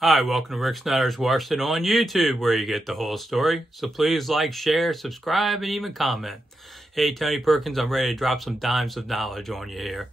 Hi, welcome to Rick Snider's Washington on YouTube, where you get the whole story. So please like, share, subscribe, and even comment. Hey, Tony Perkins, I'm ready to drop some dimes of knowledge on you here.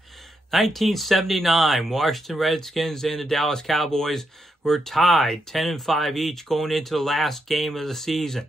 1979, Washington Redskins and the Dallas Cowboys were tied 10 and 5 each going into the last game of the season.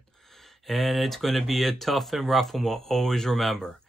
And it's going to be a tough and rough one we'll always remember.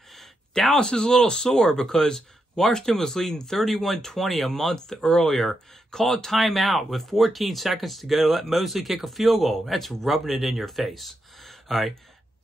Dallas is a little sore because Washington was leading 31-20 a month earlier, called timeout with 14 seconds to go to let Moseley kick a field goal. That's rubbing it in your face. All right.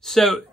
So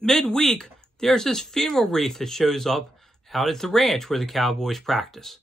midweek, there's this funeral wreath that shows up out at the ranch where the Cowboys practice.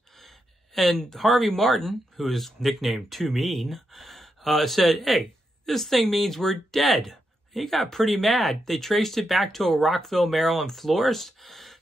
And Harvey Martin, who is nicknamed Too Mean, uh, said, hey, this thing means we're dead. He got pretty mad. They traced it back to a Rockville, Maryland florist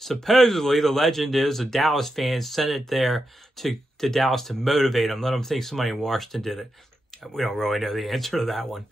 supposedly the legend is a Dallas fan sent it there to, to Dallas to motivate them, let them think somebody in Washington did it. We don't really know the answer to that one.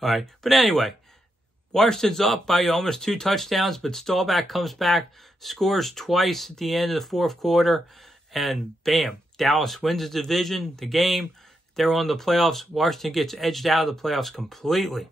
All right. But anyway, Washington's up by almost two touchdowns, but Staubach comes back, scores twice at the end of the fourth quarter, and bam, Dallas wins the division, the game. They're on the playoffs. Washington gets edged out of the playoffs completely.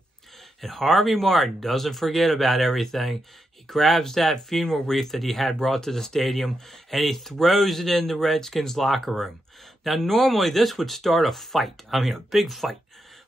And Harvey Martin doesn't forget about everything. He grabs that funeral wreath that he had brought to the stadium and he throws it in the Redskins locker room. Now, normally this would start a fight. I mean, a big fight.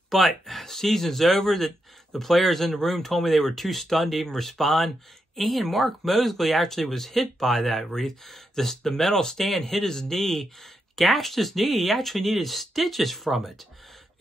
But season's over. That the players in the room told me they were too stunned to even respond. And Mark Moseley actually was hit by that wreath. The, the metal stand hit his knee, gashed his knee. He actually needed stitches from it.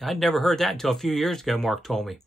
I'd never heard that until a few years ago, Mark told me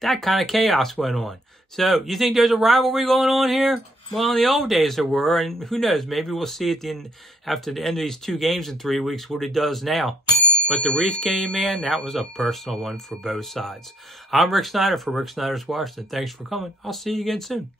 that kind of chaos went on. So you think there's a rivalry going on here? Well, in the old days there were, and who knows? Maybe we'll see at the end, after the end of these two games in three weeks what it does now. But the wreath game, man, that was a personal one for both sides. I'm Rick Snider for Rick Snider's Washington. Thanks for coming. I'll see you again soon.